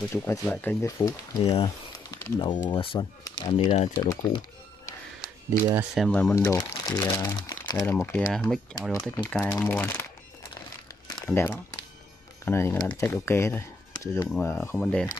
cô chú quay trở lại kênh Viết Phú. Thì uh, à, đầu à, xuân. Em đi ra chợ đồ cũ. Đi uh, xem vài món đồ. Thì uh, đây là một cái mic audio technica em mua. Còn đẹp lắm. Con này thì người ta check ok hết rồi. Sử dụng uh, không vấn đề này.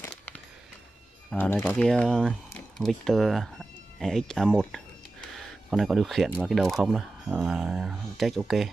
À, đây có cái uh, Victor EX A1 con này có điều khiển và cái đầu không đó. Uh, check ok.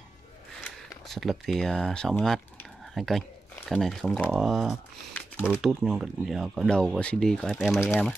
Xuất lực thì uh, 60W hai kênh. Cái này thì không có bluetooth nhưng có, có đầu có cd có fm am á.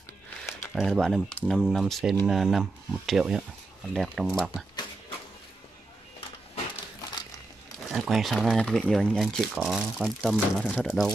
Đây các bạn này năm năm sen à, năm một triệu nhá. Đẹp trong bọc này. À, quay sau ra quý vị nhiều anh, anh chị có quan tâm là nó sản xuất ở đâu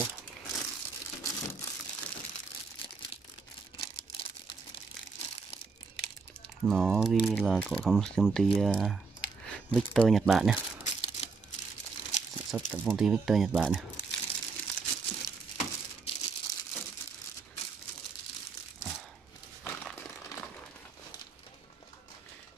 nó ghi là của công ty uh, Victor Nhật Bản nhé sản xuất tại công ty Victor Nhật Bản nhé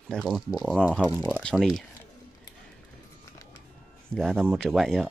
đây có một bộ màu hồng của Sony. Giá tầm một triệu bảy ạ.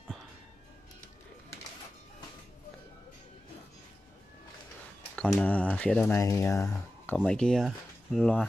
Còn uh, phía đầu này uh, có mấy cái uh, loa.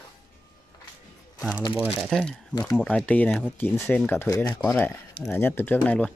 À, là bộ này rẻ thế. Một một IT này có 9 sen cả thuế này quá rẻ. Rẻ nhất từ trước nay luôn.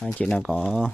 Anh chị nào có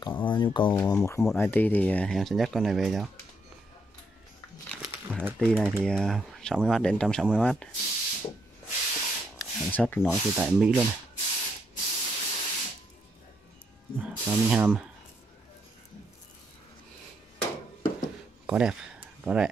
có nhu cầu một một IT thì em sẽ nhắc con này về cho. IT này thì à, 60W đến 160W sản xuất của nó thì tại Mỹ luôn Birmingham. Có đẹp có rẻ.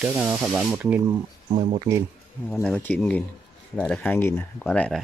Trước là nó phải bán một nghìn mười một nghìn con này có chín nghìn lại được hai nghìn quá rẻ rồi.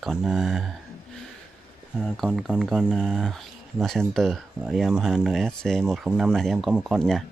Còn uh, con con con uh, La Center của em NSC 105 này thì em có một con nhà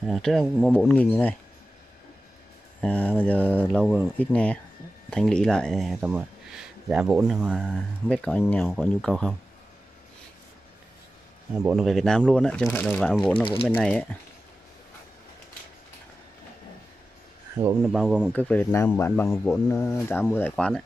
à, trước là mua bốn nghìn như này. À, bây giờ lâu rồi ít nghe. Thanh lý lại tầm giá vốn mà biết có anh nào có nhu cầu không. À, vốn nó về Việt Nam luôn á chứ không phải là vốn nó vốn bên này ấy vốn nó bao gồm một cước về Việt Nam bán bằng vốn ờ, giá mua tại quán ấy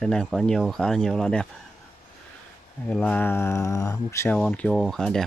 trên này có nhiều khá là nhiều loa đẹp. Là Buxel Onkyo khá là đẹp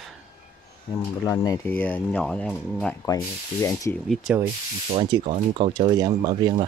nhưng một lần này thì ờ, nhỏ em ngại quay vì anh chị cũng ít chơi. Một số anh chị có nhu cầu chơi thì em bảo riêng rồi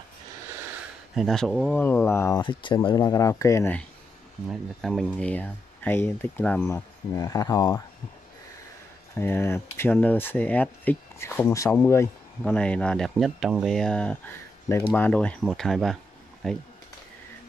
thì đa số là thích chơi mấy loa karaoke này. Đấy, mình thì ờ, hay thích làm ờ, hát hò. Thì Pioneer CSX 060 con này là đẹp nhất trong cái đây có ba đôi một hai ba. Đấy.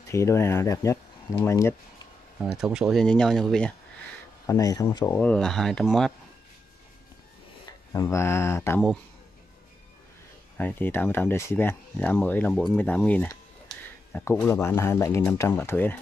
Thì đôi này là đẹp nhất long lanh nhất. Thông số như nhau nha quý vị nhé con này thông số là 200W và 8 ohm Đấy, thì 88 decibel giá mới là 48.000 này. Giá cũ là bán 27.500 cả thuế này.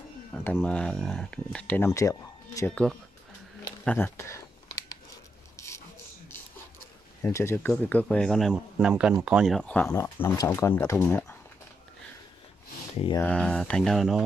Tầm uh, trên 5 triệu chưa cước. Đắt thật em chưa chưa cước thì cước về con này một 5 cân một con gì đó khoảng đó 5 6 cân cả thùng nữa. Thì uh, thành ra là nó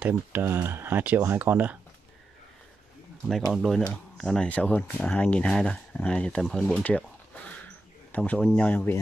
thêm uh, à, 2 triệu hai con nữa. Hôm nay còn đôi nữa con này xấu hơn hai nghìn hai thôi hai thì tầm hơn 4 triệu. Thông số nhau nha quý vị.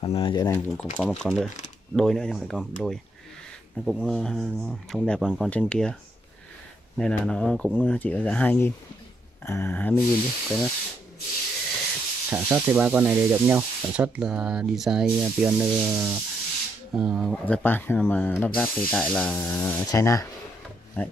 Còn à, dưới này cũng, cũng có một con nữa đôi nữa nhưng phải con đôi. Nó cũng ờ, không đẹp bằng con trên kia. Nên là nó cũng ờ, chỉ ở giá hai nghìn. À hai mươi nghìn chứ cái mất. Sản xuất thì ba con này đều giống nhau. Sản xuất là design Pioneer uh, Japan mà lắp ráp thì tại là China. Đấy.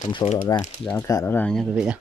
Thông số rõ ràng giá cả rõ ràng nhé quý vị nhé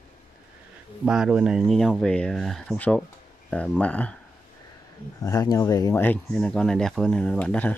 ba đôi này như nhau về à, thông số à, mã à, khác nhau về cái ngoại hình, nên là con này đẹp hơn thì là bạn đắt hơn.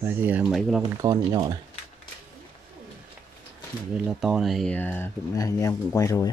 Đây thì mấy cái lo con con nhỏ này. Cái lo to này cũng anh em cũng quay rồi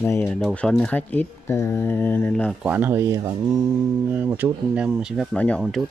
này đầu xuân khách ít nên là quán hơi vắng một chút, anh em xin phép nói nhỏ một chút.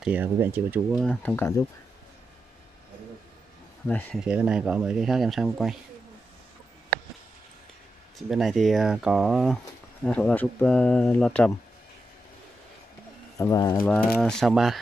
Thì quý vị chị và chú thông cảm giúp đây, phía bên này có mấy cây khác em sang quay. Bên này thì ờ, có đa số là súp ờ, loa trầm và loa sao ba.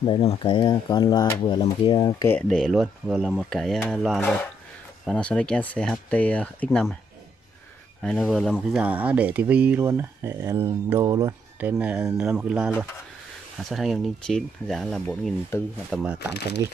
Đây là một cái ờ, con loa vừa là một cái kệ để luôn, vừa là một cái loa luôn. Panasonic SCHT X5 này. Đây nó vừa là một cái giá để tivi luôn để đồ luôn. Trên này là một cái loa luôn. Sản xuất 2009 giá là 4.400 và tầm 800 nghìn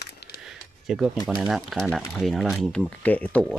chiếc cước nhưng con này nặng, khá nặng. Vì nó là hình một cái kệ, cái tủ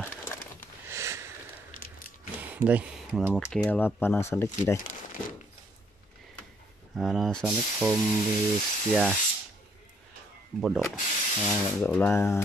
đây, là một cái loa Panasonic gì đây? Panasonic Comisia một độ. Rượu loa.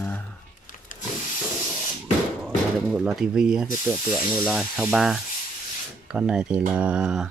Dụng gọi là TV cái tượng tượng như loa sau ba. Con này thì là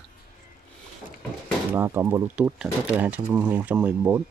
nó có bluetooth sản xuất từ 2014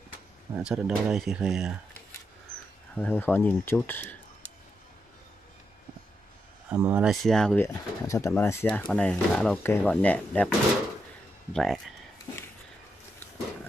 sản xuất ở đâu đây thì phải à, hơi, hơi khó nhìn một chút. À, Ở Malaysia quý vị sản xuất tại Malaysia. Con này đã là ok gọn nhẹ đẹp rẻ.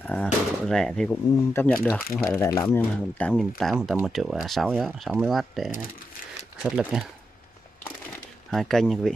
À, rẻ thì cũng chấp nhận được không phải là rẻ lắm nhưng mà tám nghìn tám tầm một triệu à, sáu đó 60 w để xuất lực nha hai kênh nha quý vị.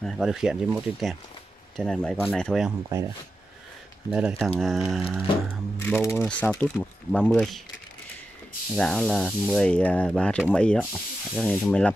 Đây, có điều khiển với một đi kèm. Trên này mấy con này thôi em không quay nữa. Đây là cái thằng uh, bâu sao tút 130 giá là 13 à, triệu mấy gì đó rất là 15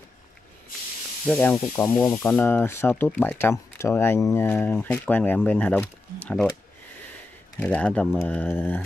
trước em cũng có mua một con uh, sao tút 700 cho anh uh, khách quen của em bên Hà Đông Hà Nội. Giá tầm uh,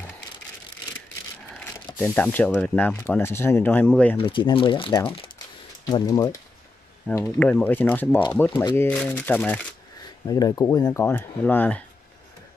trên 8 triệu về Việt Nam con này sản xuất 2020 19 20 đó đẹp lắm gần như mới. Đời mới thì nó sẽ bỏ bớt mấy cái tầm này mấy cái đời cũ thì nó có này cái loa này.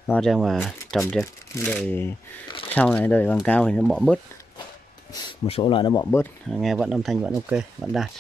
Loa riêng và trầm riêng đời sau này đời bằng cao thì nó bỏ bớt một số loại nó bỏ bớt. Nghe vẫn âm thanh vẫn ok vẫn đạt.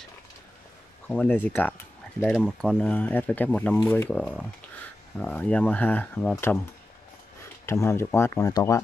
Không vấn đề gì cả. Đây là một con ờ, SVK 150 của uh, Yamaha và trầm 120W con này to quá.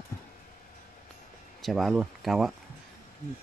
Che bá luôn cao quá.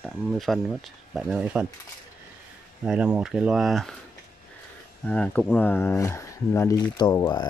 80 phần mất 70 mấy phần. Đây là một cái loa à, cũng là loa digital của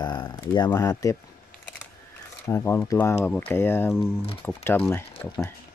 Yamaha tiếp. À, có một loa và một cái um, cục trầm này cục này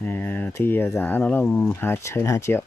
à, thì ờ, giá nó là hai hơn 2 triệu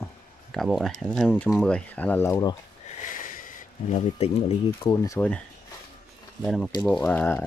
cả bộ này. Hơn 110 khá là lâu rồi. Đây là vi tính của Ligicon này thôi này. Đây là một cái bộ ờ,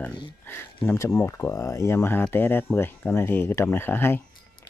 uh, 5.1 của Yamaha TSS 10 con này thì cái trầm này khá hay.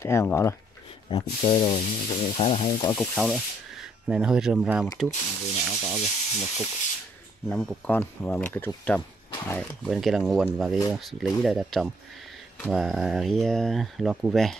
Thế em gõ rồi. À, cũng chơi rồi cũng khá là hay. Có cục sau nữa. Này nó hơi rườm ra một chút. Vì nó có một cục năm cục con và một cái trục trầm. Đấy, bên kia là nguồn và cái xử lý đây là trầm. Và cái uh, loa cuve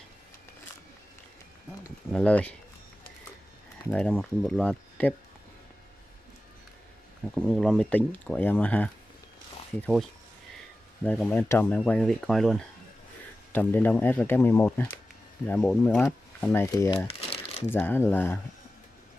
là lời. Đây là một một loa tiếp cũng như loa máy tính của Yamaha. Thì thôi. Đây còn mấy trầm em quay quý vị coi luôn. Trầm đến đông SRK 11 nhé giá 40W con này thì à, giá là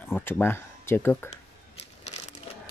1 triệu 3 chưa cước.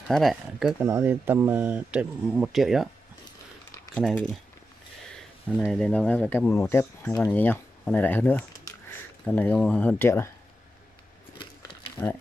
Khá rẻ. Cước nó thì tầm uh, một triệu đó. Con này bị con này đến đông SRK 11 tiếp. Hai con này như nhau. Con này rẻ hơn nữa con này hơn triệu đó đấy.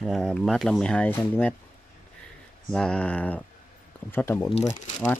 Và mát là 12 cm và công suất là 40 W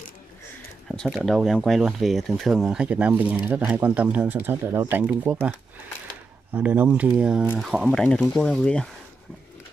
sản xuất ở đâu thì em quay luôn, vì thường thường khách Việt Nam mình rất là hay quan tâm hơn sản xuất ở đâu, tránh Trung Quốc ra. Đời ông thì ờ, khó mà tránh được Trung Quốc quý vị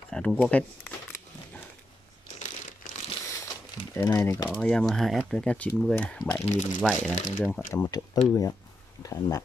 ở Trung Quốc hết. Cái này thì có Yamaha S với các 90 7.000 vậy là tương đương khoảng tầm một triệu tư nhỉ khá nặng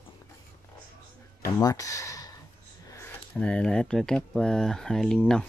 trăm watt cái này là SVK 205.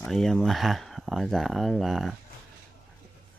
ở Yamaha ở giá là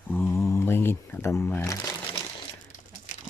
10.000 tầm ờ,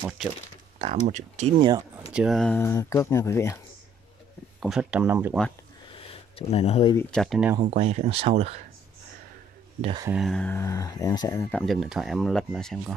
1 triệu tám một triệu chín nhỉ chưa cước nha quý vị công suất 150W chỗ này nó hơi bị chặt nên em không quay phía sau được. Được ờ, à, để em sẽ tạm dừng điện thoại em lật nó xem coi.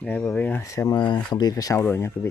Để với xem ờ, thông tin phía sau rồi nha quý vị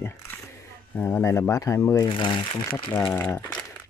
à, con này là bát 20 và công suất là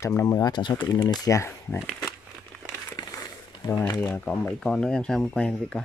150W sản xuất từ Indonesia. Đấy. Đầu này thì à, có mấy con nữa em xem quay quý vị coi.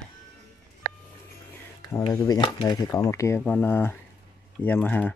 Rồi đây quý vị nhé Đây thì có một kia con uh, Yamaha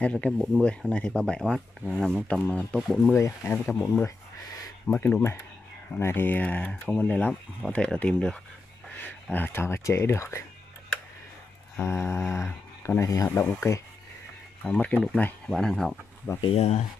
SRK40 con này thì 37W nằm tầm à, top 40 SRK40 mất cái núm này. Con này thì không vấn đề lắm có thể là tìm được. À, cho chế được. À, con này thì hoạt động ok à, mất cái nút này bạn hàng hỏng. Và cái uh,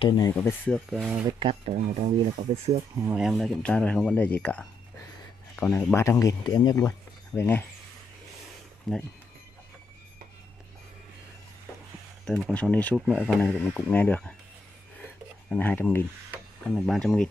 trên này có vết xước uh, vết cắt à, người ta ghi là có vết xước nhưng mà em đã kiểm tra rồi không vấn đề gì cả. Còn này 300 nghìn thì em nhất luôn về nghe đấy. Tên con Sony sút nữa con này mình cũng nghe được. Con này 200 nghìn con này 300 nghìn.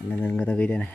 Nên người ta ghi đây này.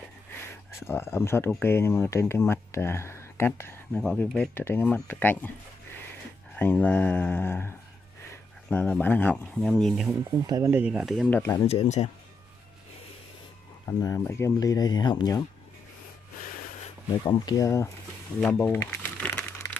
Âm suất ok nhưng mà trên cái mặt uh, cắt nó có cái vết trên cái mặt cạnh thành là là, là bán hàng hỏng nhưng em nhìn thì cũng cũng thấy vấn đề gì cả thì em đặt lại bên dưới em xem còn là mấy cái âm ly đây thì hỏng nhớ. đấy có một kia ờ, là bầu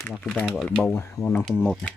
là cuba gọi là bầu bầu 501 này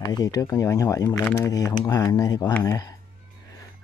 đấy thì trước có nhiều anh hỏi nhưng mà lâu nay thì không có hàng nay thì có hàng này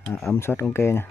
à, âm suất ok nè.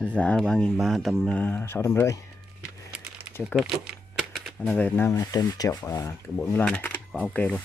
giá là ba nghìn ba tầm à, sáu trăm rưỡi chưa cướp. Còn là Việt Nam này, trên triệu à, cái bộ loa này quá ok luôn.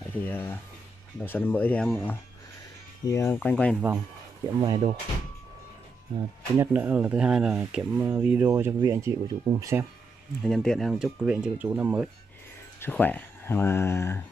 Đấy thì ờ, đầu xuân mới thì em ờ, đi ờ, quanh quanh vòng kiếm vài đồ à, thứ nhất nữa là thứ hai là kiếm video cho quý vị anh chị của chú cùng xem. Thì nhân tiện em chúc quý vị anh chị của chú năm mới sức khỏe và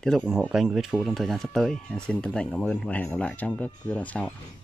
tiếp tục ủng hộ kênh của Viết Phú trong thời gian sắp tới. Em xin chân thành cảm ơn và hẹn gặp lại trong các video lần sau. ạ.